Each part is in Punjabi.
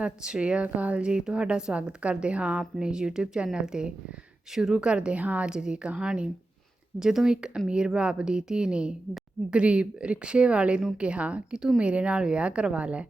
ਸਤਿ ਸ਼੍ਰੀ ਅਕਾਲ ਜੀ। ਤੁਹਾਡਾ ਸਵਾਗਤ ਕਰਦੇ ਹਾਂ ਆਪਣੇ YouTube ਚੈਨਲ ਤੇ। ਸ਼ੁਰੂ ਕਰਦੇ ਹਾਂ ਅੱਜ ਦੀ ਕਹਾਣੀ। ਜਦੋਂ ਇੱਕ ਅਮੀਰ ਬਾਪ ਦੀ ਧੀ ਨੇ ਗਰੀਬ ਰਿਕਸ਼ੇ ਵਾਲੇ ਨੂੰ ਕਿਹਾ ਕਿ ਤੂੰ ਮੇਰੇ ਨਾਲ ਵਿਆਹ ਕਰਵਾ ਲੈ।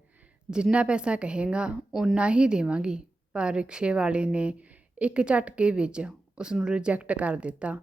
ਜਿੰਨਾ ਪੈਸਾ ਕਹੇਗਾ ਉਨਾ ਹੀ ਦੇਵਾਂਗੀ। ਪਰ ਰਿਕਸ਼ੇ ਵਾਲੇ ਨੇ ਇੱਕ ਝਟਕੇ ਵਿੱਚ ਉਸ ਨੂੰ ਰਿਜੈਕਟ ਕਰ ਦਿੱਤਾ।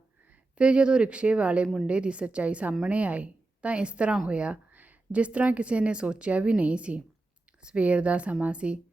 ਫਿਰ ਜਦੋਂ ਰਿਕਸ਼ੇ ਵਾਲੇ ਮੁੰਡੇ ਦੀ ਸੱਚਾਈ ਸਾਹਮਣੇ ਆਈ, ਤਾਂ ਇਸ ਤਰ੍ਹਾਂ ਹੋਇਆ, ਜਿਸ ਤਰ੍ਹਾਂ ਕਿਸੇ ਨੇ ਸੋਚਿਆ ਵੀ ਨਹੀਂ ਸੀ। ਸਵੇਰ ਦਾ ਸਮਾਂ ਸੀ।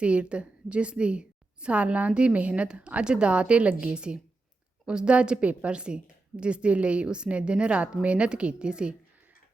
ਸੀਰਤ, ਜਿਸ ਦੀ ਸਾਲਾਂ ਦੀ ਮਿਹਨਤ ਅੱਜ ਦਾਅ 'ਤੇ ਲੱਗੀ ਸੀ। ਉਸਦਾ ਅੱਜ ਪੇਪਰ ਸੀ, ਜਿਸ ਦੇ ਲਈ ਉਸਨੇ ਦਿਨ ਰਾਤ ਮਿਹਨਤ ਕੀਤੀ ਸੀ।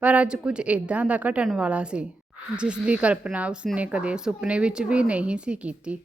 ਪਰ ਅੱਜ ਕੁਝ ਇਦਾਂ ਦਾ ਘਟਣ ਵਾਲਾ ਸੀ, ਜਿਸ ਦੀ ਕਲਪਨਾ ਉਸਨੇ ਕਦੇ ਸੁਪਨੇ ਵਿੱਚ ਵੀ ਨਹੀਂ ਸੀ ਕੀਤੀ।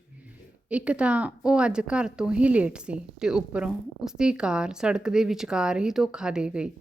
ਇੱਕ ਤਾਂ ਉਹ ਅੱਜ ਘਰ ਤੋਂ ਹੀ ਲੇਟ ਸੀ ਤੇ ਉੱਪਰੋਂ ਉਸਦੀ ਕਾਰ ਸੜਕ ਦੇ ਵਿਚਕਾਰ ਹੀ ਧੋਖਾ ਦੇ ਗਈ।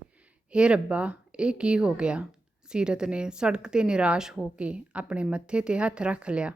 ਹੇ ਰੱਬਾ, ਇਹ ਕੀ ਹੋ ਗਿਆ? ਸੀਰਤ ਨੇ ਸੜਕ ਤੇ ਨਿਰਾਸ਼ ਹੋ ਕੇ ਆਪਣੇ ਮੱਥੇ ਤੇ ਹੱਥ ਰੱਖ ਲਿਆ।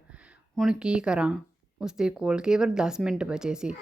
ਹੁਣ ਕੀ ਕਰਾਂ? ਉਸਦੇ ਕੋਲ ਕੇਵਲ 10 ਮਿੰਟ ਬਚੇ ਸੀ।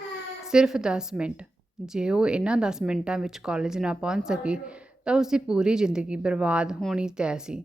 ਸਿਰਫ 10 ਮਿੰਟ। ਜੇ ਉਹ ਇਹਨਾਂ 10 ਮਿੰਟਾਂ ਵਿੱਚ ਕਾਲਜ ਨਾ ਪਹੁੰਚ ਸਕੀ, ਤਾਂ ਉਸਦੀ ਪੂਰੀ ਜ਼ਿੰਦਗੀ ਬਰਬਾਦ ਹੋਣੀ ਤੈਅ ਸੀ।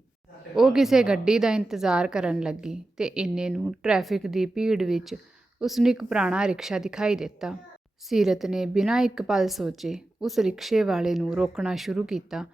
ਉਹ ਕਿਸੇ ਗੱਡੀ ਦਾ ਇੰਤਜ਼ਾਰ ਕਰਨ ਲੱਗੀ ਤੇ ਇੰਨੇ ਨੂੰ ਟ੍ਰੈਫਿਕ ਦੀ ਭੀੜ ਵਿੱਚ ਉਸਨੂੰ ਇੱਕ ਪੁਰਾਣਾ ਰਿਕਸ਼ਾ ਦਿਖਾਈ ਦਿੱਤਾ। ਸੀਰਤ ਨੇ ਬਿਨਾਂ ਇੱਕ ਪਲ ਸੋਚੇ ਉਸ ਰਿਕਸ਼ੇ ਵਾਲੇ ਨੂੰ ਰੋਕਣਾ ਸ਼ੁਰੂ ਕੀਤਾ।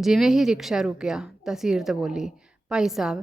ਜਿਵੇਂ ਹੀ ਰਿਕਸ਼ਾ ਰੁਕਿਆ ਤਾਂ ਸੀਰਤ ਬੋਲੀ, ਭਾਈ ਸਾਹਿਬ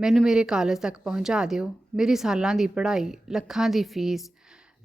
ਮੈਨੂੰ ਮੇਰੇ ਕਾਲਜ ਤੱਕ ਪਹੁੰਚਾ ਦਿਓ। ਮੇਰੀ ਸਾਲਾਂ ਦੀ ਪੜ੍ਹਾਈ, ਲੱਖਾਂ ਦੀ ਫੀਸ,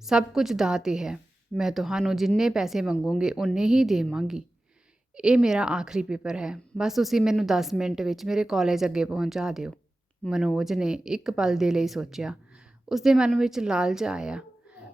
ਸਭ ਕੁਝ ਦਾਅ 'ਤੇ ਹੈ। ਮੈਂ ਤੁਹਾਨੂੰ ਜਿੰਨੇ ਪੈਸੇ ਮੰਗੋਗੇ ਉਨੇ ਹੀ ਦੇਵਾਂਗੀ। ਇਹ ਮੇਰਾ ਆਖਰੀ ਪੇਪਰ ਹੈ। ਬਸ ਤੁਸੀਂ ਮੈਨੂੰ 10 ਮਿੰਟ ਵਿੱਚ ਮੇਰੇ ਕਾਲਜ ਅੱਗੇ ਪਹੁੰਚਾ ਦਿਓ। ਮਨੋਜ ਨੇ ਇੱਕ ਪਲ ਦੇ ਲਈ ਸੋਚਿਆ। ਉਸ ਦੇ ਮਨ ਵਿੱਚ ਲਾਲਚ ਆਇਆ,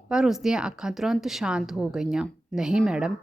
ਪਰ ਉਸ ਦੀਆਂ ਅੱਖਾਂ ਤੁਰੰਤ ਸ਼ਾਂਤ ਹੋ ਗਈਆਂ। ਨਹੀਂ ਮੈਡਮ,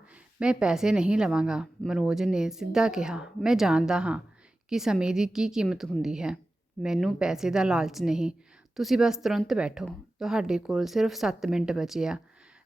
ਮੈਂ ਪੈਸੇ ਨਹੀਂ ਲਵਾਂਗਾ। ਮਨੋਜ ਨੇ ਸਿੱਧਾ ਕਿਹਾ। ਮੈਂ ਜਾਣਦਾ ਹਾਂ ਕਿ ਸਮੇਂ ਦੀ ਕੀ ਕੀਮਤ ਹੁੰਦੀ ਹੈ। ਮੈਨੂੰ ਪੈਸੇ ਦਾ ਲਾਲਚ ਨਹੀਂ। ਤੁਸੀਂ ਬਸ ਤੁਰੰਤ ਬੈਠੋ। ਤੁਹਾਡੇ ਕੋਲ ਸਿਰਫ 7 ਮਿੰਟ ਬਚੇ ਆ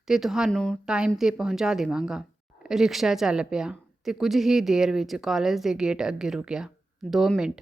ਤੇ ਤੁਹਾਨੂੰ ਟਾਈਮ ਤੇ ਪਹੁੰਚਾ ਦੇਵਾਂਗਾ। ਰਿਕਸ਼ਾ ਚੱਲ ਪਿਆ ਤੇ ਕੁਝ ਹੀ ਦੇਰ ਵਿੱਚ ਕਾਲਜ ਦੇ ਗੇਟ ਅੱਗੇ ਰੁਕਿਆ। 2 ਮਿੰਟ।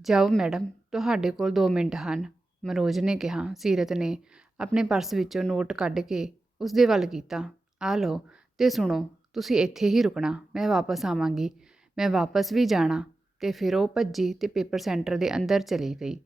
ਜਾਓ ਮੈਡਮ, ਤੁਹਾਡੇ ਕੋਲ 2 ਮਿੰਟ ਹਨ। ਮਨੋਜ ਨੇ ਕਿਹਾ। ਸੀਰਤ ਨੇ ਆਪਣੇ ਪਰਸ ਵਿੱਚੋਂ ਨੋਟ ਕੱਢ ਕੇ ਉਸ ਦੇ ਵੱਲ ਕੀਤਾ। ਆ ਲਓ ਤੇ ਸੁਣੋ, ਤੁਸੀਂ ਇੱਥੇ ਹੀ ਰੁਕਣਾ। ਮੈਂ ਵਾਪਸ ਆਵਾਂਗੀ। ਮੈਂ ਵਾਪਸ ਵੀ ਜਾਣਾ। ਤੇ ਫਿਰ ਉਹ ਭੱਜੀ ਤੇ ਪੇਪਰ ਸੈਂਟਰ ਦੇ ਅੰਦਰ ਚਲੀ ਗਈ।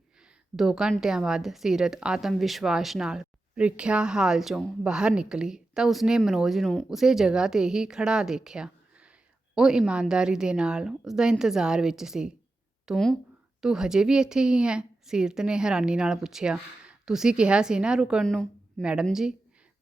2 ਘੰਟਿਆਂ ਬਾਅਦ ਸੀਰਤ ਆਤਮ ਵਿਸ਼ਵਾਸ ਨਾਲ ਪ੍ਰੀਖਿਆ ਹਾਲ ਚੋਂ ਬਾਹਰ ਨਿਕਲੀ ਤਾਂ ਉਸਨੇ ਮਨੋਜ ਨੂੰ ਉਸੇ ਜਗ੍ਹਾ ਤੇ ਹੀ ਖੜਾ ਦੇਖਿਆ। ਉਹ ਇਮਾਨਦਾਰੀ ਦੇ ਨਾਲ ਉਸਦਾ ਇੰਤਜ਼ਾਰ ਵਿੱਚ ਸੀ। ਤੂੰ ਤੂੰ ਹਜੇ ਵੀ ਇੱਥੇ ਹੀ ਹੈ? ਸੀਰਤ ਨੇ ਹੈਰਾਨੀ ਨਾਲ ਪੁੱਛਿਆ। ਤੁਸੀਂ ਕਿਹਾ ਸੀ ਨਾ ਰੁਕਣ ਨੂੰ? ਮੈਡਮ ਜੀ।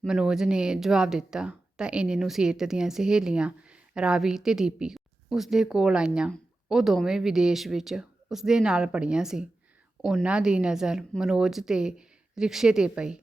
ਮਨੋਜ ਨੇ ਜਵਾਬ ਦਿੱਤਾ ਤਾਂ ਇਹਨੇ ਨੂੰ ਸੀਰਤ ਦੀਆਂ ਸਹੇਲੀਆਂ ਰਾਵੀ ਤੇ ਦੀਪੀ ਉਸ ਦੇ ਕੋਲ ਆਈਆਂ। ਉਹ ਦੋਵੇਂ ਵਿਦੇਸ਼ ਵਿੱਚ ਉਸ ਦੇ ਨਾਲ ਪੜ੍ਹੀਆਂ ਸੀ। ਉਹਨਾਂ ਦੀ ਨਜ਼ਰ ਮਨੋਜ ਤੇ ਰਿਕਸ਼ੇ ਤੇ ਪਈ।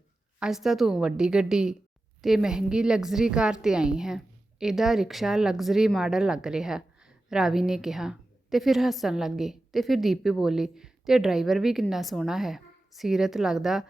ਅੱਜ ਤਾਂ ਤੂੰ ਵੱਡੀ ਗੱਡੀ ਤੇ ਮਹਿੰਗੀ ਲਗਜ਼ਰੀ ਕਾਰ ਤੇ ਆਈ ਹੈ। ਇਹਦਾ ਰਿਕਸ਼ਾ ਲਗਜ਼ਰੀ ਮਾਡਲ ਲੱਗ ਰਿਹਾ ਰਾਵੀ ਨੇ ਕਿਹਾ ਤੇ ਫਿਰ ਹੱਸਣ ਲੱਗੇ ਤੇ ਫਿਰ ਦੀਪੀ ਬੋਲੀ, ਤੇ ਡਰਾਈਵਰ ਵੀ ਕਿੰਨਾ ਸੋਹਣਾ ਹੈ। ਸੀਰਤ ਲੱਗਦਾ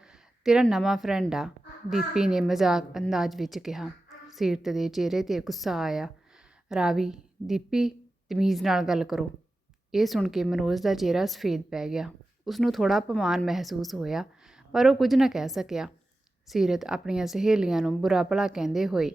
ਤੇਰਾ ਨਵਾਂ ਫਰੈਂਡ ਆ, ਦੀਪੀ ਨੇ ਮਜ਼ਾਕ ਅੰਦਾਜ਼ ਵਿੱਚ ਕਿਹਾ। ਸੀਰਤ ਦੇ ਚਿਹਰੇ ਤੇ ਗੁੱਸਾ ਆਇਆ। ਰਾਵੀ, ਦੀਪੀ, ਤਮੀਜ਼ ਨਾਲ ਗੱਲ ਕਰੋ। ਇਹ ਸੁਣ ਕੇ ਮਨੋਜ ਦਾ ਚਿਹਰਾ ਸਫੇਦ ਪੈ ਗਿਆ। ਉਸ ਨੂੰ ਥੋੜਾ ਅਪਮਾਨ ਮਹਿਸੂਸ ਹੋਇਆ, ਪਰ ਉਹ ਕੁਝ ਨਾ ਕਹਿ ਸਕਿਆ। ਸੀਰਤ ਆਪਣੀਆਂ ਸਹੇਲੀਆਂ ਨੂੰ ਬੁਰਾ ਭਲਾ ਕਹਿੰਦੇ ਹੋਏ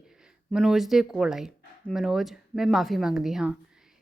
ਮਨੋਜ ਦੇ ਕੋਲ ਆਈ। ਮਨੋਜ, ਮੈਂ ਮਾਫੀ ਮੰਗਦੀ ਹਾਂ।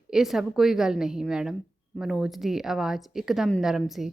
ਇਹ ਸਭ ਕੋਈ ਗੱਲ ਨਹੀਂ, ਮੈਡਮ ਮਨੋਜ ਦੀ ਆਵਾਜ਼ ਇੱਕਦਮ ਨਰਮ ਸੀ।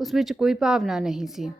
ਉਸ ਵਿੱਚ ਕੋਈ ਭਾਵਨਾ ਨਹੀਂ ਸੀ।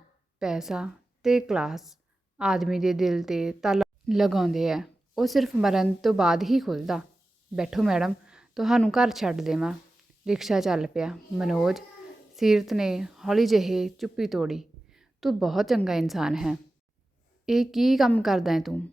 ਪੈਸਾ ਤੇ ਕਲਾਸ ਆਦਮੀ ਦੇ ਦਿਲ ਤੇ ਤਾਲਾ ਲਗਾਉਂਦੇ ਆ। ਉਹ ਸਿਰਫ ਮਰਨ ਤੋਂ ਬਾਅਦ ਹੀ ਖੁੱਲਦਾ। ਬੈਠੋ ਮੈਡਮ, ਤੁਹਾਨੂੰ ਘਰ ਛੱਡ ਦੇਵਾਂ। ਰਿਕਸ਼ਾ ਚੱਲ ਪਿਆ। ਮਨੋਜ, ਸੀਰਤ ਨੇ ਹੌਲੀ ਜਿਹੇ ਚੁੱਪੀ ਤੋੜੀ। ਤੂੰ ਬਹੁਤ ਚੰਗਾ ਇਨਸਾਨ ਹੈ। ਇਹ ਕੀ ਕੰਮ ਕਰਦਾ ਹੈ ਤੂੰ?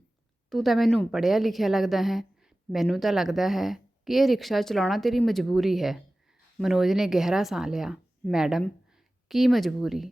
ਤੂੰ ਤਾਂ ਮੈਨੂੰ ਪੜ੍ਹਿਆ ਲਿਖਿਆ ਲੱਗਦਾ ਹੈ। ਮੈਨੂੰ ਤਾਂ ਲੱਗਦਾ ਹੈ ਕਿ ਇਹ ਰਿਕਸ਼ਾ ਚਲਾਉਣਾ ਤੇਰੀ ਮਜਬੂਰੀ ਹੈ। ਮਨੋਜ ਨੇ ਗਹਿਰਾ ਸਾਹ ਲਿਆ। ਮੈਡਮ, ਕੀ ਮਜਬੂਰੀ?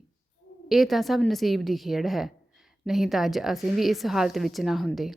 ਇਹ ਤਾਂ ਸਭ ਨਸੀਬ ਦੀ ਖੇਡ ਹੈ। ਨਹੀਂ ਤਾਂ ਅੱਜ ਅਸੀਂ ਵੀ ਇਸ ਹਾਲਤ ਵਿੱਚ ਨਾ ਹੁੰਦੇ।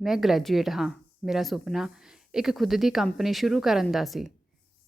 ਮੈਂ ਗ੍ਰੈਜੂਏਟ ਹਾਂ। ਮੇਰਾ ਸੁਪਨਾ ਇੱਕ ਖੁਦ ਦੀ ਕੰਪਨੀ ਸ਼ੁਰੂ ਕਰਨ ਦਾ ਸੀ।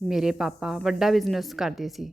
ਮੇਰੇ ਪਾਪਾ ਵੱਡਾ ਬਿਜ਼ਨਸ ਕਰਦੇ ਸੀ।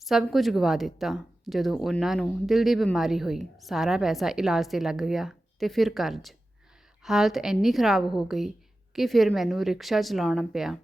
ਸਭ ਕੁਝ ਗਵਾ ਦਿੱਤਾ। ਜਦੋਂ ਉਹਨਾਂ ਨੂੰ ਦਿਲ ਦੀ ਬਿਮਾਰੀ ਹੋਈ, ਸਾਰਾ ਪੈਸਾ ਇਲਾਜ ਤੇ ਲੱਗ ਗਿਆ ਤੇ ਫਿਰ ਕਰਜ਼। ਹਾਲਤ ਇੰਨੀ ਖਰਾਬ ਹੋ ਗਈ ਕਿ ਫਿਰ ਮੈਨੂੰ ਰਿਕਸ਼ਾ ਚਲਾਉਣਾ ਪਿਆ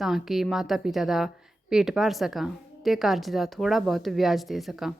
ਤਾਂ ਕਿ ਮਾਤਾ ਪਿਤਾ ਦਾ ਪੇਟ ਭਰ ਸਕਾਂ ਤੇ ਕਰਜ਼ ਦਾ ਥੋੜਾ ਬਹੁਤ ਵਿਆਜ ਦੇ ਸਕਾਂ।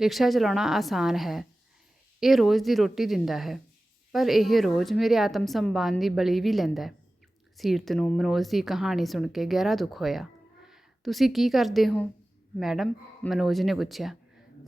ਰਿਕਸ਼ਾ ਚਲਾਉਣਾ ਆਸਾਨ ਹੈ। ਇਹ ਰੋਜ਼ ਦੀ ਰੋਟੀ ਦਿੰਦਾ ਹੈ, ਪਰ ਇਹ ਰੋਜ਼ ਮੇਰੇ ਆਤਮ ਸੰਬਾਨ ਦੀ ਬਲੀ ਵੀ ਲੈਂਦਾ ਹੈ। ਸੀਰਤ ਨੂੰ ਮਨੋਜ ਦੀ ਕਹਾਣੀ ਸੁਣ ਕੇ ਗਹਿਰਾ ਦੁੱਖ ਹੋਇਆ। ਤੁਸੀਂ ਕੀ ਕਰਦੇ ਹੋ? ਮੈਡਮ, ਮਨੋਜ ਨੇ ਪੁੱਛਿਆ।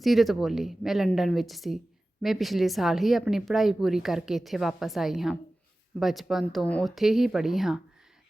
ਸੀਰਤ ਬੋਲੀ, ਮੈਂ ਲੰਡਨ ਵਿੱਚ ਸੀ। ਮੈਂ ਪਿਛਲੇ ਸਾਲ ਹੀ ਆਪਣੀ ਪੜ੍ਹਾਈ ਪੂਰੀ ਕਰਕੇ ਇੱਥੇ ਵਾਪਸ ਆਈ ਹਾਂ। ਬਚਪਨ ਤੋਂ ਉੱਥੇ ਹੀ ਪੜ੍ਹੀ ਹਾਂ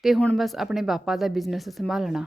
ਤੇ ਹੁਣ ਬਸ ਆਪਣੇ ਪਾਪਾ ਦਾ ਬਿਜ਼ਨਸ ਸੰਭਾਲਣਾ।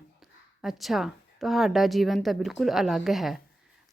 ਅੱਛਾ, ਤੁਹਾਡਾ ਜੀਵਨ ਤਾਂ ਬਿਲਕੁਲ ਅਲੱਗ ਹੈ।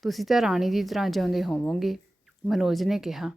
ਤੁਸੀਂ ਤਾਂ ਰਾਣੀ ਦੀ ਤਰ੍ਹਾਂ ਜਿਉਂਦੇ ਹੋਵੋਗੇ, ਮਨੋਜ ਨੇ ਕਿਹਾ।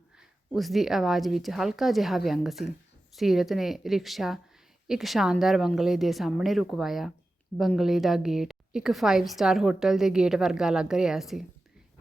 ਉਸ ਦੀ ਆਵਾਜ਼ ਵਿੱਚ ਹਲਕਾ ਜਿਹਾ ਵਿਅੰਗ ਸੀ। ਸੀਰਤ ਨੇ ਰਿਕਸ਼ਾ ਇੱਕ ਸ਼ਾਨਦਾਰ ਬੰਗਲੇ ਦੇ ਸਾਹਮਣੇ ਰੁਕਵਾਇਆ। ਬੰਗਲੇ ਦਾ ਗੇਟ ਇੱਕ 5 ਸਟਾਰ ਹੋਟਲ ਦੇ ਗੇਟ ਵਰਗਾ ਲੱਗ ਰਿਹਾ ਸੀ।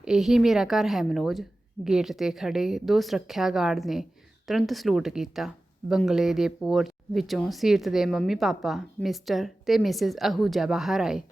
ਇਹੀ ਮੇਰਾ ਘਰ ਹੈ ਮਨੋਜ। ਗੇਟ ਤੇ ਖੜੇ ਦੋ ਸੁਰੱਖਿਆ ਗਾਰਡ ਨੇ ਤੁਰੰਤ ਸਲੂਟ ਕੀਤਾ। ਬੰਗਲੇ ਦੇ ਪੋਰਚ ਵਿੱਚੋਂ ਸੀਰਤ ਦੇ ਮੰਮੀ ਪਾਪਾ, ਮਿਸਟਰ ਤੇ ਮਿਸਿਸ ਅਹੂਜਾ ਬਾਹਰ ਆਏ।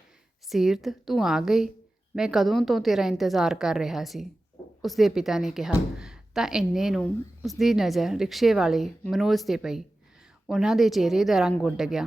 ਸੀਰਤ, ਤੂੰ ਆ ਗਈ? ਮੈਂ ਕਦੋਂ ਤੋਂ ਤੇਰਾ ਇੰਤਜ਼ਾਰ ਕਰ ਰਿਹਾ ਸੀ? ਉਸਦੇ ਪਿਤਾ ਨੇ ਕਿਹਾ, ਤਾਂ ਇੰਨੇ ਨੂੰ ਉਸਦੀ ਨਜ਼ਰ ਰਿਕਸ਼ੇ ਵਾਲੇ ਮਨੋਜ ਤੇ ਪਈ। ਉਹਨਾਂ ਦੇ ਚਿਹਰੇ ਦਾ ਰੰਗ ਉੱਡ ਗਿਆ।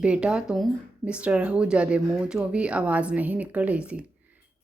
ਬੇਟਾ, ਤੂੰ ਮਿਸਟਰ ਅਹੂਜਾ ਦੇ ਮੂੰਹ 'ਚੋਂ ਵੀ ਆਵਾਜ਼ ਨਹੀਂ ਨਿਕਲ ਰਹੀ ਸੀ।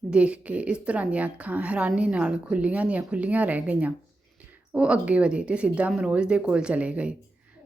ਦੇਖ ਕੇ ਇਸ ਤਰ੍ਹਾਂ ਦੀਆਂ ਅੱਖਾਂ ਹੈਰਾਨੀ ਨਾਲ ਖੁੱਲੀਆਂ ਦੀਆਂ ਖੁੱਲੀਆਂ ਰਹਿ ਗਈਆਂ। ਉਹ ਅੱਗੇ ਵਧੇ ਤੇ ਸਿੱਧਾ ਮਨੋਜ ਦੇ ਕੋਲ ਚਲੇ ਗਏ।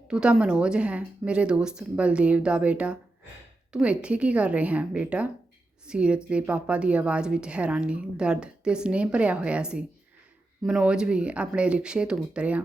ਤੂੰ ਤਾਂ ਮਨੋਜ ਹੈ, ਮੇਰੇ ਦੋਸਤ ਬਲਦੇਵ ਦਾ ਬੇਟਾ। ਤੂੰ ਇੱਥੇ ਕੀ ਕਰ ਰਿਹਾ ਹੈ ਬੇਟਾ? ਸੀਰਤ ਦੇ ਪਾਪਾ ਦੀ ਆਵਾਜ਼ ਵਿੱਚ ਹੈਰਾਨੀ, ਦਰਦ ਤੇ ਸਨੇਹ ਭਰਿਆ ਹੋਇਆ ਸੀ। ਮਨੋਜ ਵੀ ਆਪਣੇ ਰਿਕਸ਼ੇ ਤੋਂ ਉਤਰਿਆ।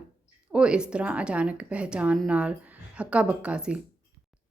ਉਹ ਇਸ ਤਰ੍ਹਾਂ ਅਚਾਨਕ ਪਹਿਚਾਨ ਨਾਲ ਹੱਕਾ ਬੱਕਾ ਸੀ।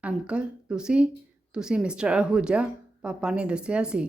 ਅੰਕਲ, ਤੁਸੀਂ? ਤੁਸੀਂ ਮਿਸਟਰ ਅਹੂਜਾ, ਪਾਪਾ ਨੇ ਦੱਸਿਆ ਸੀ।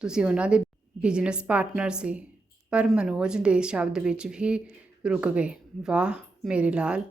ਤੁਸੀਂ ਉਹਨਾਂ ਦੇ ਬਿਜ਼ਨਸ ਪਾਰਟਨਰ ਸੀ। ਪਰ ਮਨੋਜ ਦੇ ਸ਼ਬਦ ਵਿੱਚ ਵੀ ਰੁਕ ਗਏ। ਵਾਹ, ਮੇਰੇ ਲਾਲ,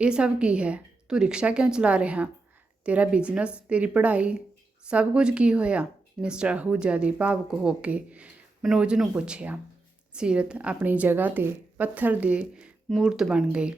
ਇਹ ਸਭ ਕੀ ਹੈ? ਤੂੰ ਰਿਕਸ਼ਾ ਕਿਉਂ ਚਲਾ ਰਿਹਾ? ਤੇਰਾ ਬਿਜ਼ਨਸ, ਤੇਰੀ ਪੜ੍ਹਾਈ, ਸਭ ਕੁਝ ਕੀ ਹੋਇਆ? ਮਿਸਟਰ ਅਹੂਜਾ ਦੇ ਭਾਵੁਕ ਹੋ ਕੇ ਮਨੋਜ ਨੂੰ ਪੁੱਛਿਆ। ਸੀਰਤ ਆਪਣੀ ਜਗ੍ਹਾ ਤੇ ਪੱਥਰ ਦੇ ਮੂਰਤ ਬਣ ਗਈ।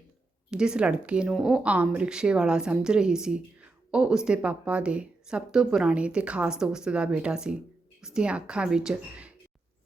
ਜਿਸ ਲੜਕੇ ਨੂੰ ਉਹ ਆਮ ਰਿਕਸ਼ੇ ਵਾਲਾ ਸਮਝ ਰਹੀ ਸੀ, ਉਹ ਉਸਦੇ ਪਾਪਾ ਦੇ ਸਭ ਤੋਂ ਪੁਰਾਣੇ ਅਤੇ ਖਾਸ ਦੋਸਤ ਦਾ ਬੇਟਾ ਸੀ। ਉਸਦੀਆਂ ਅੱਖਾਂ ਵਿੱਚ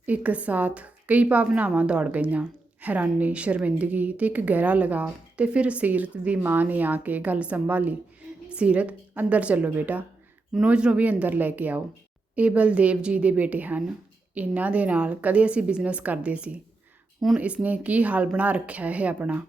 ਇੱਕ ਸਾਥ ਕਈ ਭਾਵਨਾਵਾਂ ਦੌੜ ਗਈਆਂ। ਹੈਰਾਨੀ, ਸ਼ਰਮਿੰਦਗੀ ਤੇ ਇੱਕ ਗਹਿਰਾ ਲਗਾਵ ਤੇ ਫਿਰ ਸੀਰਤ ਦੀ ਮਾਂ ਨੇ ਆ ਕੇ ਗੱਲ ਸੰਭਾਲੀ। ਸੀਰਤ, ਅੰਦਰ ਚੱਲੋ ਬੇਟਾ, ਮਨੋਜ ਨੂੰ ਵੀ ਅੰਦਰ ਲੈ ਕੇ ਆਓ। ਇਹ ਬਲਦੇਵ ਜੀ ਦੇ ਬੇਟੇ ਹਨ। ਇਹਨਾਂ ਦੇ ਨਾਲ ਕਦੇ ਅਸੀਂ ਬਿਜ਼ਨਸ ਕਰਦੇ ਸੀ। ਹੁਣ ਇਸਨੇ ਕੀ ਹਾਲ ਬਣਾ ਰੱਖਿਆ ਹੈ ਆਪਣਾ?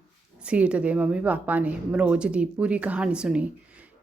ਸੀਰਤ ਦੇ ਮੰਮੀ ਪਾਪਾ ਨੇ ਮਨੋਜ ਦੀ ਪੂਰੀ ਕਹਾਣੀ ਸੁਣੀ।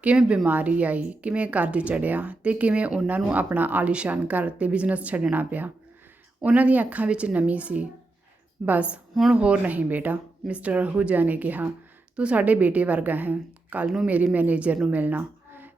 ਕਿਵੇਂ ਬਿਮਾਰੀ ਆਈ, ਕਿਵੇਂ ਕਰਜ਼ ਚੜਿਆ ਤੇ ਕਿਵੇਂ ਉਹਨਾਂ ਨੂੰ ਆਪਣਾ ਆਲੀਸ਼ਾਨ ਘਰ ਤੇ ਬਿਜ਼ਨਸ ਛੱਡਣਾ ਪਿਆ। ਉਹਨਾਂ ਦੀਆਂ ਅੱਖਾਂ ਵਿੱਚ ਨਮੀ ਸੀ। ਬਸ, ਹੁਣ ਹੋਰ ਨਹੀਂ ਬੇਟਾ, ਮਿਸਟਰ ਅਹੂਜਾ ਨੇ ਕਿਹਾ। ਤੂੰ ਸਾਡੇ ਬੇਟੇ ਵਰਗਾ ਹੈ। ਕੱਲ ਨੂੰ ਮੇਰੇ ਮੈਨੇਜਰ ਨੂੰ ਮਿਲਣਾ।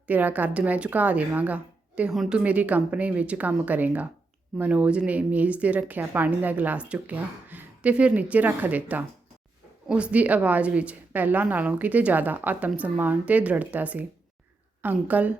ਤੇਰਾ ਕਰਜ਼ ਮੈਂ ਚੁਕਾ ਦੇਵਾਂਗਾ ਤੇ ਹੁਣ ਤੂੰ ਮੇਰੀ ਕੰਪਨੀ ਵਿੱਚ ਕੰਮ ਕਰੇਂਗਾ। ਮਨੋਜ ਨੇ ਮੇਜ਼ ਤੇ ਰੱਖਿਆ ਪਾਣੀ ਦਾ ਗਲਾਸ ਚੁੱਕਿਆ ਤੇ ਫਿਰ ਨੀਚੇ ਰੱਖ ਦਿੱਤਾ। ਉਸ ਦੀ ਆਵਾਜ਼ ਵਿੱਚ ਪਹਿਲਾਂ ਨਾਲੋਂ ਕਿਤੇ ਜ਼ਿਆਦਾ ਆਤਮ ਸਨਮਾਨ ਅਤੇ ਦ੍ਰਿੜਤਾ ਸੀ। ਅੰਕਲ,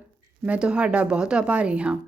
ਮੈਂ ਤੁਹਾਡਾ ਬਹੁਤ ਆਭਾਰੀ ਹਾਂ।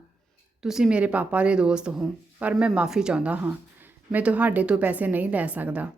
ਤੁਸੀਂ ਮੇਰੇ ਪਾਪਾ ਦੇ ਦੋਸਤ ਹੋ, ਪਰ ਮੈਂ ਮਾਫੀ ਚਾਹੁੰਦਾ ਹਾਂ। ਮੈਂ ਤੁਹਾਡੇ ਤੋਂ ਪੈਸੇ ਨਹੀਂ ਲੈ ਸਕਦਾ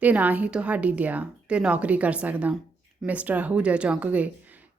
ਤੇ ਨਾ ਹੀ ਤੁਹਾਡੀ ਦਿਆ ਤੇ ਨੌਕਰੀ ਕਰ ਸਕਦਾ। ਮਿਸਟਰ ਅਹੂਜਾ ਚੌਂਕ ਗਏ।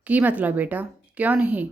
ਕੀ ਮਤਲਬ ਬੇਟਾ? ਕਿਉਂ ਨਹੀਂ?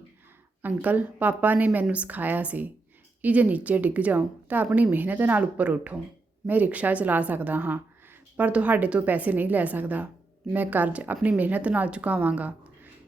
ਅੰਕਲ, ਪਾਪਾ ਨੇ ਮੈਨੂੰ ਸਿਖਾਇਆ ਸੀ ਕਿ ਜੇ ਨੀਚੇ ਡਿੱਗ ਜਾਓ ਤਾਂ ਆਪਣੀ ਮਿਹਨਤ ਨਾਲ ਉੱਪਰ ਉਠੋ। ਮੈਂ ਰਿਕਸ਼ਾ ਚਲਾ ਸਕਦਾ ਹਾਂ ਪਰ ਤੁਹਾਡੇ ਤੋਂ ਪੈਸੇ ਨਹੀਂ ਲੈ ਸਕਦਾ। ਮੈਂ ਕਰਜ਼ ਆਪਣੀ ਮਿਹਨਤ ਨਾਲ ਚੁਕਾਵਾਂਗਾ।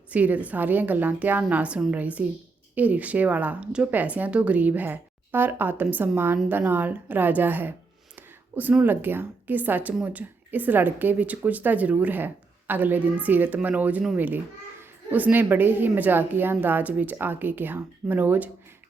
ਸੀਰਤ ਸਾਰੀਆਂ ਗੱਲਾਂ ਧਿਆਨ ਨਾਲ ਸੁਣ ਰਹੀ ਸੀ। ਇਹ ਰਿਕਸ਼ੇ ਵਾਲਾ, ਜੋ ਪੈਸਿਆਂ ਤੋਂ ਗਰੀਬ ਹੈ, ਪਰ ਆਤਮ ਸਨਮਾਨ ਦਾ ਨਾਲ ਰਾਜਾ ਹੈ। ਉਸ ਨੂੰ ਲੱਗਿਆ ਕਿ ਸੱਚਮੁੱਚ ਇਸ ਲੜਕੇ ਵਿੱਚ ਕੁਝ ਤਾਂ ਜ਼ਰੂਰ ਹੈ। ਅਗਲੇ ਦਿਨ ਸੀਰਤ ਮਨੋਜ ਨੂੰ ਮਿਲੀ। ਉਸਨੇ ਬੜੇ ਹੀ ਮਜ਼ਾਕੀਆ ਅੰਦਾਜ਼ ਵਿੱਚ ਆ ਕੇ ਕਿਹਾ, ਮਨੋਜ,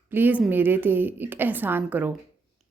ਪਲੀਜ਼ ਮੇਰੇ ਤੇ ਇੱਕ ਅਹਿਸਾਨ ਕਰੋ।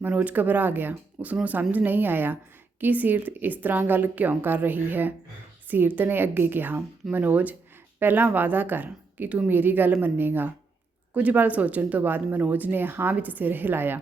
ਮਨੋਜ ਘਬਰਾ ਗਿਆ। ਉਸ ਨੂੰ ਸਮਝ ਨਹੀਂ ਆਇਆ ਕਿ ਸੀਰਤ ਇਸ ਤਰ੍ਹਾਂ ਗੱਲ ਕਿਉਂ ਕਰ ਰਹੀ ਹੈ? ਸੀਰਤ ਨੇ ਅੱਗੇ ਕਿਹਾ, ਮਨੋਜ, ਪਹਿਲਾਂ ਵਾਅਦਾ ਕਰ ਕਿ ਤੂੰ ਮੇਰੀ ਗੱਲ ਮੰਨੇਗਾ। ਕੁਝ ਪਲ ਸੋਚਣ ਤੋਂ ਬਾਅਦ ਮਨੋਜ ਨੇ ਹਾਂ ਵਿੱਚ ਸਿਰ ਹਿਲਾਇਆ।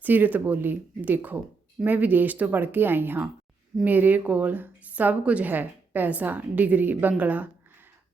ਸੀਰਤ ਬੋਲੀ, ਦੇਖੋ, ਮੈਂ ਵਿਦੇਸ਼ ਤੋਂ ਪੜ੍ਹ ਕੇ ਆਈ ਹਾਂ। ਮੇਰੇ ਕੋਲ ਸਭ ਕੁਝ ਹੈ, ਪੈਸਾ, ਡਿਗਰੀ, ਬੰਗਲਾ।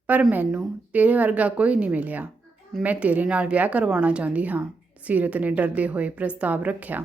ਪਰ ਮੈਨੂੰ ਤੇਰੇ ਵਰਗਾ ਕੋਈ ਨਹੀਂ ਮਿਲਿਆ। ਮੈਂ ਤੇਰੇ ਨਾਲ ਵਿਆਹ ਕਰਵਾਉਣਾ ਚਾਹੁੰਦੀ ਹਾਂ। ਸੀਰਤ ਨੇ ਡਰਦੇ ਹੋਏ ਪ੍ਰਸਤਾਵ ਰੱਖਿਆ।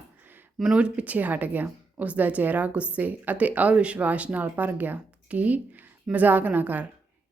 ਮਨੋਜ ਪਿੱਛੇ ਹਟ ਗਿਆ। ਉਸ ਦਾ ਚਿਹਰਾ ਗੁੱਸੇ ਅਤੇ ਅਵਿਸ਼ਵਾਸ ਨਾਲ ਭਰ ਗਿਆ ਕੀ ਮਜ਼ਾਕ ਨਾ ਕਰ,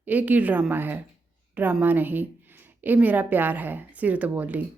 ਇਹ ਕੀ ਡਰਾਮਾ ਹੈ? ਡਰਾਮਾ ਨਹੀਂ, ਇਹ ਮੇਰਾ ਪਿਆਰ ਹੈ, ਸੀਰਤ ਬੋਲੀ।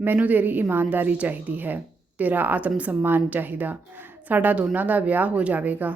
ਮੈਨੂੰ ਤੇਰੀ ਇਮਾਨਦਾਰੀ ਚਾਹੀਦੀ ਹੈ, ਤੇਰਾ ਆਤਮ ਸਨਮਾਨ ਚਾਹੀਦਾ। ਸਾਡਾ ਦੋਨਾਂ ਦਾ ਵਿਆਹ ਹੋ ਜਾਵੇਗਾ,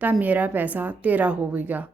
ਤਾਂ ਮੇਰਾ ਪੈਸਾ ਤੇਰਾ ਹੋਵੇਗਾ।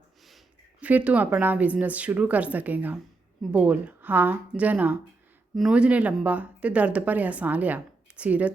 ਫਿਰ ਤੂੰ ਆਪਣਾ ਬਿਜ਼ਨਸ ਸ਼ੁਰੂ ਕਰ ਸਕੇਗਾ। ਬੋਲ, ਹਾਂ ਜਾਂ ਨਾ। ਮਨੋਜ ਨੇ ਲੰਬਾ ਤੇ ਦਰਦ ਭਰਿਆ ਸਾਹ ਲਿਆ। ਸੀਰਤ,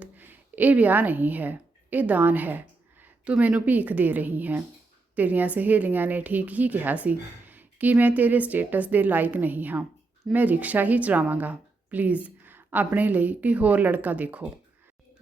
ਇਹ ਵਿਆਹ ਨਹੀਂ ਹੈ। ਇਹ ਦਾਨ ਹੈ। ਤੂੰ ਮੈਨੂੰ ਭੀਖ ਦੇ ਰਹੀ ਹੈ। ਤੇਰੀਆਂ ਸਹੇਲੀਆਂ ਨੇ ਠੀਕ ਹੀ ਕਿਹਾ ਸੀ ਕਿ ਮੈਂ ਤੇਰੇ ਸਟੇਟਸ ਦੇ ਲਾਇਕ ਨਹੀਂ ਹਾਂ। ਮੈਂ ਰਿਕਸ਼ਾ ਹੀ ਚਲਾਵਾਂਗਾ। ਪਲੀਜ਼, ਆਪਣੇ ਲਈ ਕੋਈ ਹੋਰ ਲੜਕਾ ਦੇਖੋ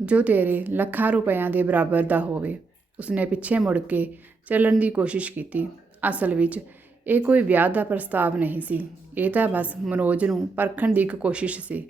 ਜੋ ਤੇਰੇ ਲੱਖਾਂ ਰੁਪਇਆਂ ਦੇ ਬਰਾਬਰ ਦਾ ਹੋਵੇ। ਉਸਨੇ ਪਿੱਛੇ ਮੁੜ ਕੇ ਚੱਲਣ ਦੀ ਕੋਸ਼ਿਸ਼ ਕੀਤੀ। ਅਸਲ ਵਿੱਚ ਇਹ ਕੋਈ ਵਿਆਹ ਦਾ ਪ੍ਰਸਤਾਵ ਨਹੀਂ ਸੀ। ਇਹ ਤਾਂ ਬਸ ਮਨੋਜ ਨੂੰ ਪਰਖਣ ਦੀ ਇੱਕ ਕੋਸ਼ਿਸ਼ ਸੀ।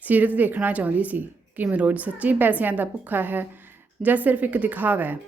ਸੀਰਤ ਦੇਖਣਾ ਚਾਹੁੰਦੀ ਸੀ ਕਿ ਮਨੋਜ ਸੱਚੀ ਪੈਸਿਆਂ ਦਾ ਭੁੱਖਾ ਹੈ ਜਾਂ ਸਿਰਫ ਇੱਕ ਦਿਖਾਵਾ ਹੈ।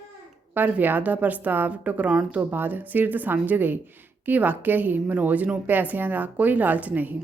ਪਰ ਵਿਆਹ ਦਾ ਪ੍ਰਸਤਾਵ ਟਕਰਾਉਣ ਤੋਂ ਬਾਅਦ ਸੀਰਤ ਸਮਝ ਗਈ ਕਿ ਵਾਕਿਆ ਹੀ ਮਨੋਜ ਨੂੰ ਪੈਸਿਆਂ ਦਾ ਕੋਈ ਲਾਲਚ ਨਹੀਂ।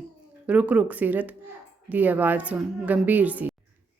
ਰੁਕ ਰੁਕ ਸੀਰਤ ਦੀ ਆਵਾਜ਼ ਸੁਣ ਗੰਭੀਰ ਸੀ।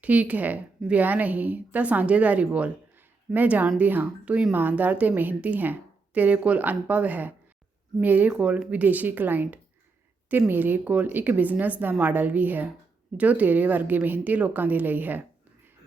ਠੀਕ ਹੈ, ਵਿਆਹ ਨਹੀਂ ਤਾਂ ਸਾਂਝੇਦਾਰੀ ਬੋਲ। ਮੈਂ ਜਾਣਦੀ ਹਾਂ ਤੂੰ ਇਮਾਨਦਾਰ ਤੇ ਮਿਹਨਤੀ ਹੈ। ਤੇਰੇ ਕੋਲ ਅਨੁਭਵ ਹੈ। ਮੇਰੇ ਕੋਲ ਵਿਦੇਸ਼ੀ ਕਲਾਇੰਟ। ਤੇ ਮੇਰੇ ਕੋਲ ਇੱਕ ਬਿਜ਼ਨਸ ਦਾ ਮਾਡਲ ਵੀ ਹੈ, ਜੋ ਤੇਰੇ ਵਰਗੇ ਮਿਹਨਤੀ ਲੋਕਾਂ ਦੇ ਲਈ ਹੈ।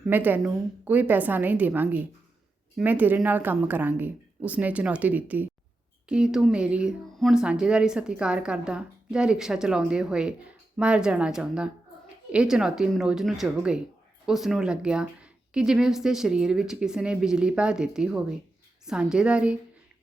ਮੈਂ ਤੈਨੂੰ ਕੋਈ ਪੈਸਾ ਨਹੀਂ ਦੇਵਾਂਗੀ। ਮੈਂ ਤੇਰੇ ਨਾਲ ਕੰਮ ਕਰਾਂਗੀ। ਉਸਨੇ ਚੁਣੌਤੀ ਦਿੱਤੀ। ਕੀ ਤੂੰ ਮੇਰੀ ਹੁਣ ਸਾਂਝੇਦਾਰੀ ਸਤਿਕਾਰ ਕਰਦਾ ਜਾਂ ਰਿਕਸ਼ਾ ਚਲਾਉਂਦੇ ਹੋਏ ਮਰ ਜਾਣਾ ਚਾਹੁੰਦਾ? ਇਹ ਚੁਣੌਤੀ ਮਨੋਜ ਨੂੰ ਚੁੱਭ ਗਈ। ਉਸ ਨੂੰ ਲੱਗਿਆ ਕਿ ਜਿਵੇਂ ਉਸਦੇ ਸਰੀਰ ਵਿੱਚ ਕਿਸੇ ਨੇ ਬਿਜਲੀ ਪਾ ਦਿੱਤੀ ਹੋਵੇ। ਸਾਂਝੇਦਾਰੀ?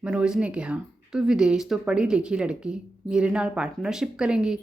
ਮਨੋਜ ਨੇ ਕਿਹਾ, ਤੂੰ ਵਿਦੇਸ਼ ਤੋਂ ਪੜ੍ਹੀ ਲਿਖੀ ਲੜਕੀ ਮੇਰੇ ਨਾਲ ਪਾਰਟਨਰਸ਼ਿਪ ਕਰੇਂਗੀ?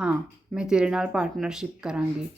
ਹਾਂ, ਮੈਂ ਤੇਰੇ ਨਾਲ ਪਾਰਟਨਰਸ਼ਿਪ ਕਰਾਂਗੀ,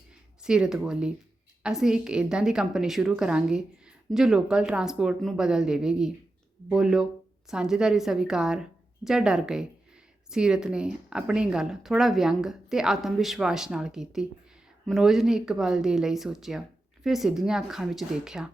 ਸੀਰਤ ਬੋਲੀ। ਅਸੀਂ ਇੱਕ ਇਦਾਂ ਦੀ ਕੰਪਨੀ ਸ਼ੁਰੂ ਕਰਾਂਗੇ ਜੋ ਲੋਕਲ ਟਰਾਂਸਪੋਰਟ ਨੂੰ ਬਦਲ ਦੇਵੇਗੀ। ਬੋਲੋ, ਸਾਂਝੇਦਾਰੀ ਸਵੀਕਾਰ ਜਾਂ ਡਰ ਗਏ? ਸੀਰਤ ਨੇ ਆਪਣੀ ਗੱਲ ਥੋੜਾ ਵਿਅੰਗ ਤੇ ਆਤਮ ਵਿਸ਼ਵਾਸ ਨਾਲ ਕੀਤੀ। ਮਨੋਜ ਨੇ ਇੱਕ ਪਲ ਦੇ ਲਈ ਸੋਚਿਆ, ਫਿਰ ਸਿੱਧੀਆਂ ਅੱਖਾਂ ਵਿੱਚ ਦੇਖਿਆ।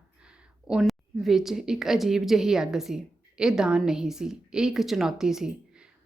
ਉਹਨਾਂ ਵਿੱਚ ਇੱਕ ਅਜੀਬ ਜਿਹੀ ਅੱਗ ਸੀ। ਇਹ ਦਾਨ ਨਹੀਂ ਸੀ, ਇਹ ਇੱਕ ਚੁਣੌਤੀ ਸੀ।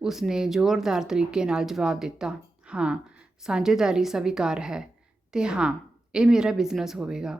ਉਸਨੇ ਜ਼ੋਰਦਾਰ ਤਰੀਕੇ ਨਾਲ ਜਵਾਬ ਦਿੱਤਾ, ਹਾਂ, ਸਾਂਝੇਦਾਰੀ ਸਵੀਕਾਰ ਹੈ। ਤੇ ਹਾਂ ਇਹ ਮੇਰਾ ਬਿਜ਼ਨਸ ਹੋਵੇਗਾ।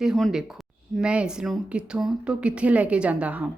ਤੇ ਹੁਣ ਦੇਖੋ, ਮੈਂ ਇਸ ਨੂੰ ਕਿੱਥੋਂ ਤੋਂ ਕਿੱਥੇ ਲੈ ਕੇ ਜਾਂਦਾ ਹਾਂ?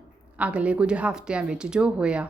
ਅਗਲੇ ਕੁਝ ਹਫ਼ਤਿਆਂ ਵਿੱਚ ਜੋ ਹੋਇਆ,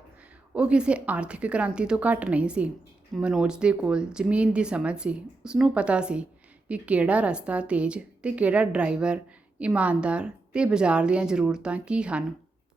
ਉਹ ਕਿਸੇ ਆਰਥਿਕ ਕ੍ਰਾਂਤੀ ਤੋਂ ਘੱਟ ਨਹੀਂ ਸੀ। ਮਨੋਜ ਦੇ ਕੋਲ ਜ਼ਮੀਨ ਦੀ ਸਮਝ ਸੀ। ਉਸ ਨੂੰ ਪਤਾ ਸੀ ਕਿ ਕਿਹੜਾ ਰਸਤਾ ਤੇਜ਼ ਤੇ ਕਿਹੜਾ ਡਰਾਈਵਰ, ਇਮਾਨਦਾਰ ਤੇ ਬਾਜ਼ਾਰ ਦੀਆਂ ਜ਼ਰੂਰਤਾਂ ਕੀ ਹਨ।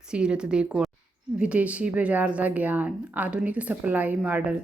ਸੀਰਤ ਦੇ ਕੋਲ ਵਿਦੇਸ਼ੀ ਬਾਜ਼ਾਰ ਦਾ ਗਿਆਨ, ਆਧੁਨਿਕ ਸਪਲਾਈ ਮਾਡਲ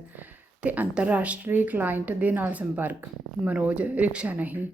ਅਤੇ ਅੰਤਰਰਾਸ਼ਟਰੀ ਕਲਾਇੰਟ ਦੇ ਨਾਲ ਸੰਪਰਕ। ਮਨੋਜ ਰਿਕਸ਼ਾ ਨਹੀਂ,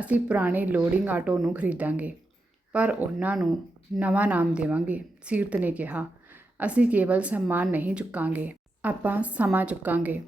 ਅਸੀਂ ਪੁਰਾਣੇ ਲੋਡਿੰਗ ਆਟੋ ਨੂੰ ਖਰੀਦਾਂਗੇ, ਪਰ ਉਹਨਾਂ ਨੂੰ ਨਵਾਂ ਨਾਮ ਦੇਵਾਂਗੇ, ਸੀਰਤ ਨੇ ਕਿਹਾ। ਅਸੀਂ ਕੇਵਲ ਸਮਾਨ ਨਹੀਂ ਚੁੱਕਾਂਗੇ, ਆਪਾਂ ਸਮਾਂ ਚੁੱਕਾਂਗੇ।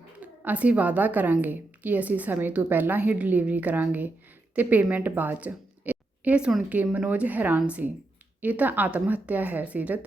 ਅਸੀਂ ਵਾਅਦਾ ਕਰਾਂਗੇ ਕਿ ਅਸੀਂ ਸਮੇਂ ਤੋਂ ਪਹਿਲਾਂ ਹੀ ਡਿਲੀਵਰੀ ਕਰਾਂਗੇ ਤੇ ਪੇਮੈਂਟ ਬਾਅਦ ਚ। ਇਹ- ਇਹ ਸੁਣ ਕੇ ਮਨੋਜ ਹੈਰਾਨ ਸੀ। ਇਹ ਤਾਂ ਆਤਮ ਹੱਤਿਆ ਹੈ, ਸੀਰਤ।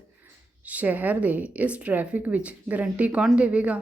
ਸ਼ਹਿਰ ਦੇ ਇਸ ਟ੍ਰੈਫਿਕ ਵਿੱਚ ਗਰੰਟੀ ਕੌਣ ਦੇਵੇਗਾ?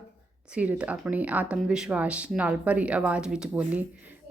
ਸੀਰਤ ਆਪਣੀ ਆਤਮ ਵਿਸ਼ਵਾਸ ਨਾਲ ਭਰੀ ਆਵਾਜ਼ ਵਿੱਚ ਬੋਲੀ,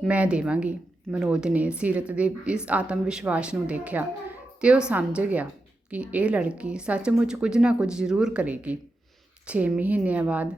ਮੈਂ ਦੇਵਾਂਗੀ। ਮਨੋਜ ਨੇ ਸੀਰਤ ਦੇ ਇਸ ਆਤਮ ਵਿਸ਼ਵਾਸ ਨੂੰ ਦੇਖਿਆ ਤੇ ਉਹ ਸਮਝ ਗਿਆ ਕਿ ਇਹ ਲੜਕੀ ਸੱਚਮੁੱਚ ਕੁਝ ਨਾ ਕੁਝ ਜ਼ਰੂਰ ਕਰੇਗੀ। 6 ਮਹੀਨਿਆਂ ਬਾਅਦ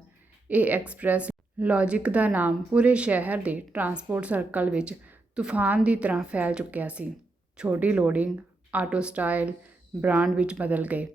ਇਹ ਐਕਸਪ੍ਰੈਸ ਲੌਜਿਕ ਦਾ ਨਾਮ ਪੂਰੇ ਸ਼ਹਿਰ ਦੇ ਟਰਾਂਸਪੋਰਟ ਸਰਕਲ ਵਿੱਚ ਤੂਫਾਨ ਦੀ ਤਰ੍ਹਾਂ ਫੈਲ ਚੁੱਕਿਆ ਸੀ। ਛੋਟੀ ਲੋਡਿੰਗ, ਆਟੋ ਸਟਾਈਲ, ਬ੍ਰਾਂਡ ਵਿੱਚ ਬਦਲ ਗਏ।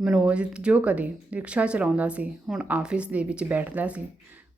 ਮਨੋਜ ਜੋ ਕਦੇ ਰਿਕਸ਼ਾ ਚਲਾਉਂਦਾ ਸੀ, ਹੁਣ ਆਫਿਸ ਦੇ ਵਿੱਚ ਬੈਠਦਾ ਸੀ।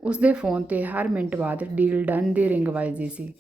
ਉਸ ਦੇ ਫੋਨ ਤੇ ਹਰ ਮਿੰਟ ਬਾਅਦ ਡੀਲ ਡਨ ਦੀ ਰਿੰਗ ਵੱਜਦੀ ਸੀ।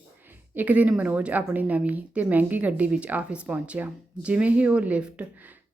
ਇੱਕ ਦਿਨ ਮਨੋਜ ਆਪਣੀ ਨਵੀਂ ਤੇ ਮਹਿੰਗੀ ਗੱਡੀ ਵਿੱਚ ਆਫਿਸ ਪਹੁੰਚਿਆ। ਜਿਵੇਂ ਹੀ ਉਹ ਲਿਫਟ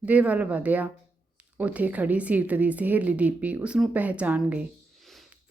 ਦੇ ਵੱਲ ਵਧਿਆ, ਉੱਥੇ ਖੜੀ ਸੀਰਤ ਦੀ ਸਹੇਲੀ ਦੀਪੀ ਉਸ ਨੂੰ ਪਹਿਚਾਨ ਗਈ।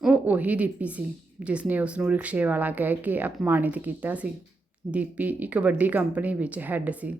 ਉਹ ਉਹੀ ਦੀਪੀ ਸੀ ਜਿਸ ਨੇ ਉਸ ਨੂੰ ਰਿਕਸ਼ੇ ਵਾਲਾ ਕਹਿ ਕੇ ਅਪਮਾਨਿਤ ਕੀਤਾ ਸੀ। ਦੀਪੀ ਇੱਕ ਵੱਡੀ ਕੰਪਨੀ ਵਿੱਚ ਹੈੱਡ ਸੀ।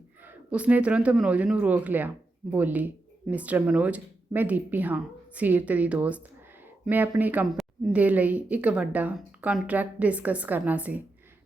ਉਸਨੇ ਤੁਰੰਤ ਮਨੋਜ ਨੂੰ ਰੋਕ ਲਿਆ। ਬੋਲੀ ਮਿਸਟਰ ਮਨੋਜ, ਮੈਂ ਦੀਪੀ ਹਾਂ ਸੀਰਤ ਦੀ ਦੋਸਤ। ਮੈਂ ਆਪਣੀ ਕੰਪਨੀ ਦੇ ਲਈ ਇੱਕ ਵੱਡਾ ਕੰਟਰੈਕਟ ਡਿਸਕਸ ਕਰਨਾ ਸੀ।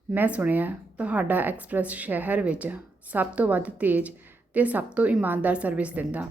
ਮੈਂ ਸੁਣਿਆ, ਤੁਹਾਡਾ ਐਕਸਪ੍ਰੈਸ ਸ਼ਹਿਰ ਵਿੱਚ ਸਭ ਤੋਂ ਵੱਧ ਤੇਜ਼ ਤੇ ਸਭ ਤੋਂ ਇਮਾਨਦਾਰ ਸਰਵਿਸ ਦਿੰਦਾ।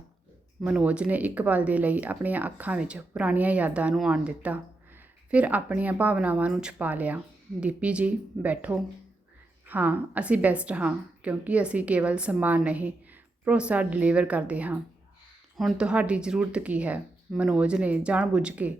ਮਨੋਜ ਨੇ ਇੱਕ ਪਲ ਦੇ ਲਈ ਆਪਣੀਆਂ ਅੱਖਾਂ ਵਿੱਚ ਪੁਰਾਣੀਆਂ ਯਾਦਾਂ ਨੂੰ ਆਣ ਦਿੱਤਾ। ਫਿਰ ਆਪਣੀਆਂ ਭਾਵਨਾਵਾਂ ਨੂੰ ਛੁਪਾ ਲਿਆ। ਦੀਪੀ ਜੀ, ਬੈਠੋ। ਹਾਂ, ਅਸੀਂ ਬੈਸਟ ਹਾਂ, ਕਿਉਂਕਿ ਅਸੀਂ ਕੇਵਲ ਸਮਾਨ ਨਹੀਂ, ਭਰੋਸਾ ਡਿਲੀਵਰ ਕਰਦੇ ਹਾਂ। ਹੁਣ ਤੁਹਾਡੀ ਜ਼ਰੂਰਤ ਕੀ ਹੈ? ਮਨੋਜ ਨੇ ਜਾਣਬੁੱਝ ਕੇ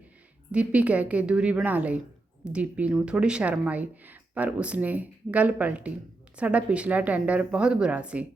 ਦੀਪੀ ਕਹਿ ਕੇ ਦੂਰੀ ਬਣਾ ਲਈ। ਦੀਪੀ ਨੂੰ ਥੋੜੀ ਸ਼ਰਮ ਆਈ, ਪਰ ਉਸਨੇ ਗੱਲ ਪਲਟੀ। ਸਾਡਾ ਪਿਛਲਾ ਟੈਂਡਰ ਬਹੁਤ ਬੁਰਾ ਸੀ।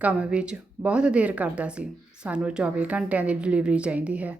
ਕੰਮ ਵਿੱਚ ਬਹੁਤ ਦੇਰ ਕਰਦਾ ਸੀ। ਸਾਨੂੰ 24 ਘੰਟਿਆਂ ਦੀ ਡਿਲੀਵਰੀ ਚਾਹੀਦੀ ਹੈ,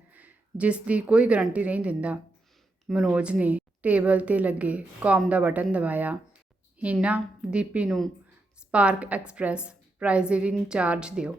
ਜਿਸ ਦੀ ਕੋਈ ਗਾਰੰਟੀ ਨਹੀਂ ਦਿੰਦਾ। ਮਨੋਜ ਨੇ ਟੇਬਲ ਤੇ ਲੱਗੇ ਕੌਮ ਦਾ ਬਟਨ ਦਬਾਇਆ। ਹੀਨਾ, ਦੀਪੀ ਨੂੰ ਸਪਾਰਕ ਐਕਸਪ੍ਰੈਸ ਪ੍ਰਾਈਜ਼ਿੰਗ ਚਾਰਜ ਦਿਓ।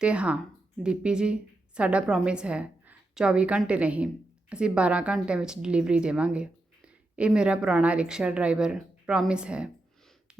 ਤੇ ਹਾਂ ਦੀਪੀ ਜੀ, ਸਾਡਾ ਪ੍ਰੋਮਿਸ ਹੈ 24 ਘੰਟੇ ਨਹੀਂ ਅਸੀਂ 12 ਘੰਟਿਆਂ ਵਿੱਚ ਡਿਲੀਵਰੀ ਦੇਵਾਂਗੇ। ਇਹ ਮੇਰਾ ਪੁਰਾਣਾ ਰਿਕਸ਼ਾ ਡਰਾਈਵਰ ਪ੍ਰੋਮਿਸ ਹੈ।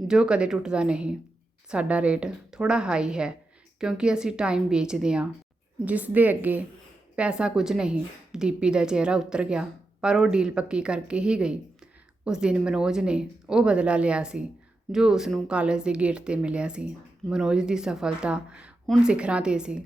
ਜੋ ਕਦੇ ਟੁੱਟਦਾ ਨਹੀਂ, ਸਾਡਾ ਰੇਟ ਥੋੜਾ ਹਾਈ ਹੈ, ਕਿਉਂਕਿ ਅਸੀਂ ਟਾਈਮ ਵੇਚਦੇ ਹਾਂ। ਜਿਸ ਦੇ ਅੱਗੇ ਪੈਸਾ ਕੁਝ ਨਹੀਂ ਦੀਪੀ ਦਾ ਚਿਹਰਾ ਉਤਰ ਗਿਆ, ਪਰ ਉਹ ਡੀਲ ਪੱਕੀ ਕਰਕੇ ਹੀ ਗਈ। ਉਸ ਦਿਨ ਮਨੋਜ ਨੇ ਉਹ ਬਦਲਾ ਲਿਆ ਸੀ, ਜੋ ਉਸ ਨੂੰ ਕਾਲਜ ਦੇ ਗੇਟ ਤੇ ਮਿਲਿਆ ਸੀ। ਮਨੋਜ ਦੀ ਸਫਲਤਾ ਹੁਣ ਸਿਖਰਾਂ ਤੇ ਸੀ।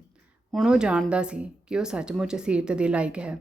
ਹੁਣ ਉਹ ਜਾਣਦਾ ਸੀ ਕਿ ਉਹ ਸੱਚਮੁੱਚ ਸੀਰਤ ਦੇ ਲਾਇਕ ਹੈ।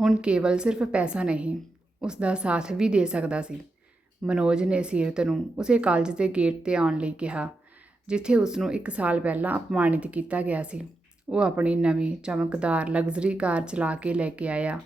ਹੁਣ ਕੇਵਲ ਸਿਰਫ ਪੈਸਾ ਨਹੀਂ ਉਸ ਦਾ ਸਾਥ ਵੀ ਦੇ ਸਕਦਾ ਸੀ। ਮਨੋਜ ਨੇ ਸੀਰਤ ਨੂੰ ਉਸੇ ਕਾਲਜ ਦੇ ਗੇਟ ਤੇ ਆਉਣ ਲਈ ਕਿਹਾ, ਜਿੱਥੇ ਉਸ ਨੂੰ 1 ਸਾਲ ਪਹਿਲਾਂ ਅਪਮਾਨਿਤ ਕੀਤਾ ਗਿਆ ਸੀ। ਉਹ ਆਪਣੀ ਨਵੀਂ ਚਮਕਦਾਰ ਲਗਜ਼ਰੀ ਕਾਰ ਚਲਾ ਕੇ ਲੈ ਕੇ ਆਇਆ।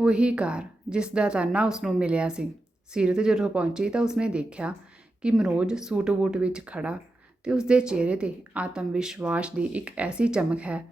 ਉਹੀ ਕਾਰ ਜਿਸ ਦਾ ਤਾਨਾ ਉਸ ਨੂੰ ਮਿਲਿਆ ਸੀ। ਸੀਰਤ ਜਦੋਂ ਪਹੁੰਚੀ ਤਾਂ ਉਸਨੇ ਦੇਖਿਆ ਕਿ ਮਨੋਜ ਸੂਟ ਬੂਟ ਵਿੱਚ ਖੜਾ ਤੇ ਉਸਦੇ ਚਿਹਰੇ ਤੇ ਆਤਮ ਵਿਸ਼ਵਾਸ ਦੀ ਇੱਕ ਐਸੀ ਚਮਕ ਹੈ,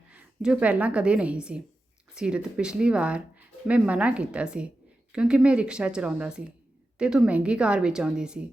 ਜੋ ਪਹਿਲਾਂ ਕਦੇ ਨਹੀਂ ਸੀ। ਸੀਰਤ, ਪਿਛਲੀ ਵਾਰ ਮੈਂ ਮਨਾ ਕੀਤਾ ਸੀ, ਕਿਉਂਕਿ ਮੈਂ ਰਿਕਸ਼ਾ ਚਲਾਉਂਦਾ ਸੀ ਤੇ ਤੂੰ ਮਹਿੰਗੀ ਕਾਰ ਵਿੱਚ ਆਉਂਦੀ ਸੀ।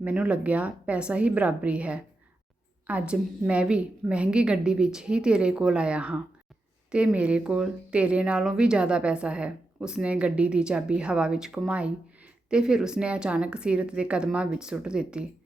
ਮੈਨੂੰ ਲੱਗਿਆ ਪੈਸਾ ਹੀ ਬਰਾਬਰੀ ਹੈ। ਅੱਜ ਮੈਂ ਵੀ ਮਹਿੰਗੀ ਗੱਡੀ ਵਿੱਚ ਹੀ ਤੇਰੇ ਕੋਲ ਆਇਆ ਹਾਂ ਤੇ ਮੇਰੇ ਕੋਲ ਤੇਰੇ ਨਾਲੋਂ ਵੀ ਜ਼ਿਆਦਾ ਪੈਸਾ ਹੈ। ਉਸਨੇ ਗੱਡੀ ਦੀ ਚਾਬੀ ਹਵਾ ਵਿੱਚ ਘੁਮਾਈ ਤੇ ਫਿਰ ਉਸਨੇ ਅਚਾਨਕ ਸੀਰਤ ਦੇ ਕਦਮਾਂ ਵਿੱਚ ਸੁੱਟ ਦਿੱਤੀ।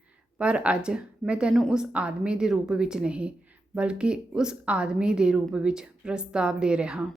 ਪਰ ਅੱਜ ਮੈਂ ਤੈਨੂੰ ਉਸ ਆਦਮੀ ਦੇ ਰੂਪ ਵਿੱਚ ਨਹੀਂ, ਬਲਕਿ ਉਸ ਆਦਮੀ ਦੇ ਰੂਪ ਵਿੱਚ ਪ੍ਰਸਤਾਵ ਦੇ ਰਿਹਾ।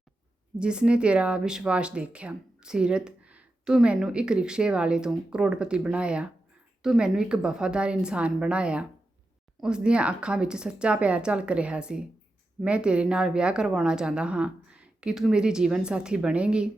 ਜਿਸ ਨੇ ਤੇਰਾ ਵਿਸ਼ਵਾਸ ਦੇਖਿਆ, ਸੀਰਤ, ਤੂੰ ਮੈਨੂੰ ਇੱਕ ਰਿਕਸ਼ੇ ਵਾਲੇ ਤੋਂ ਕਰੋੜਪਤੀ ਬਣਾਇਆ, ਤੂੰ ਮੈਨੂੰ ਇੱਕ ਵਫਾਦਾਰ ਇਨਸਾਨ ਬਣਾਇਆ। ਉਸ ਦੀਆਂ ਅੱਖਾਂ ਵਿੱਚ ਸੱਚਾ ਪਿਆਰ ਝਲਕ ਰਿਹਾ ਸੀ। ਮੈਂ ਤੇਰੇ ਨਾਲ ਵਿਆਹ ਕਰਵਾਉਣਾ ਚਾਹੁੰਦਾ ਹਾਂ, ਕਿ ਤੂੰ ਮੇਰੀ ਜੀਵਨ ਸਾਥੀ ਬਣੇਗੀ।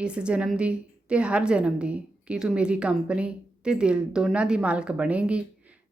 ਇਸ ਜਨਮ ਦੀ ਤੇ ਹਰ ਜਨਮ ਦੀ, ਕਿ ਤੂੰ ਮੇਰੀ ਕੰਪਨੀ ਤੇ ਦਿਲ ਦੋਨਾਂ ਦੀ ਮਾਲਕ ਬਣੇਗੀ।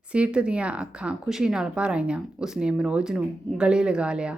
ਸੀਰਤ ਦੀਆਂ ਅੱਖਾਂ ਖੁਸ਼ੀ ਨਾਲ ਭਰ ਆਈਆਂ। ਉਸਨੇ ਮਨੋਜ ਨੂੰ ਗਲੇ ਲਗਾ ਲਿਆ।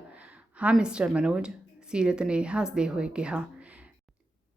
ਹਾਂ, ਮਿਸਟਰ ਮਨੋਜ, ਸੀਰਤ ਨੇ ਹੱਸਦੇ ਹੋਏ ਕਿਹਾ।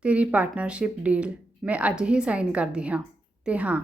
ਤੇਰੀ ਪਾਰਟਨਰਸ਼ਿਪ ਡੀਲ ਮੈਂ ਅੱਜ ਹੀ ਸਾਈਨ ਕਰਦੀ ਹਾਂ ਤੇ ਹਾਂ,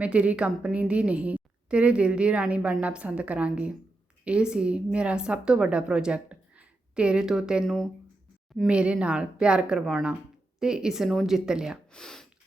ਮੈਂ ਤੇਰੀ ਕੰਪਨੀ ਦੀ ਨਹੀਂ, ਤੇਰੇ ਦਿਲ ਦੀ ਰਾਣੀ ਬਣਨਾ ਪਸੰਦ ਕਰਾਂਗੀ। ਇਹ ਸੀ ਮੇਰਾ ਸਭ ਤੋਂ ਵੱਡਾ ਪ੍ਰੋਜੈਕਟ। ਤੇਰੇ ਤੋਂ ਤੈਨੂੰ ਮੇਰੇ ਨਾਲ ਪਿਆਰ ਕਰਵਾਉਣਾ ਤੇ ਇਸ ਨੂੰ ਜਿੱਤ ਲਿਆ।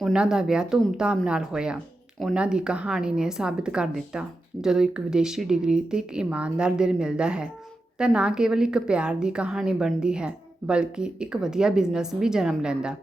ਉਹਨਾਂ ਦਾ ਵਿਆਹ ਧੂਮਧਾਮ ਨਾਲ ਹੋਇਆ। ਉਹਨਾਂ ਦੀ ਕਹਾਣੀ ਨੇ ਸਾਬਿਤ ਕਰ ਦਿੱਤਾ। ਜਦੋਂ ਇੱਕ ਵਿਦੇਸ਼ੀ ਡਿਗਰੀ ਤੇ ਇੱਕ ਇਮਾਨਦਾਰ ਦਿਲ ਮਿਲਦਾ ਹੈ, ਤਾਂ ਨਾ ਕੇਵਲ ਇੱਕ ਪਿਆਰ ਦੀ ਕਹਾਣੀ ਬਣਦੀ ਹੈ, ਬਲਕਿ ਇੱਕ ਵਧੀਆ ਬਿਜ਼ਨਸ ਵੀ ਜਨਮ ਲੈਂਦਾ।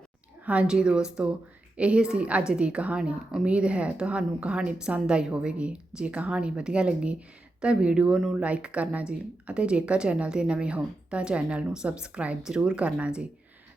ਹਾਂਜੀ ਦੋਸਤੋ, ਇਹ ਸੀ ਅੱਜ ਦੀ ਕਹਾਣੀ। ਉਮੀਦ ਹੈ ਤੁਹਾਨੂੰ ਕਹਾਣੀ ਪਸੰਦ ਆਈ ਹੋਵੇਗੀ। ਜੇ ਕਹਾਣੀ ਵਧੀਆ ਲੱਗੀ, ਤਾਂ ਵੀਡੀਓ ਨੂੰ ਲਾਈਕ ਕਰਨਾ ਜੀ, ਅਤੇ ਜੇਕਰ ਚੈਨਲ ਤੇ ਨਵੇਂ ਹੋ, ਤਾਂ ਚੈਨਲ ਨੂੰ ਸਬਸਕ੍ਰਾਈਬ ਜ਼ਰੂਰ ਕਰਨਾ ਜੀ।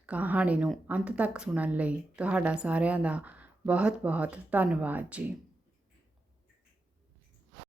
ਕਹਾਣੀ ਨੂੰ ਅੰਤ ਤੱਕ ਸੁਣਨ ਲਈ ਤੁਹਾਡਾ ਸਾਰਿਆਂ ਦਾ ਬਹੁਤ ਬਹੁਤ ਧੰਨਵਾਦ ਜੀ।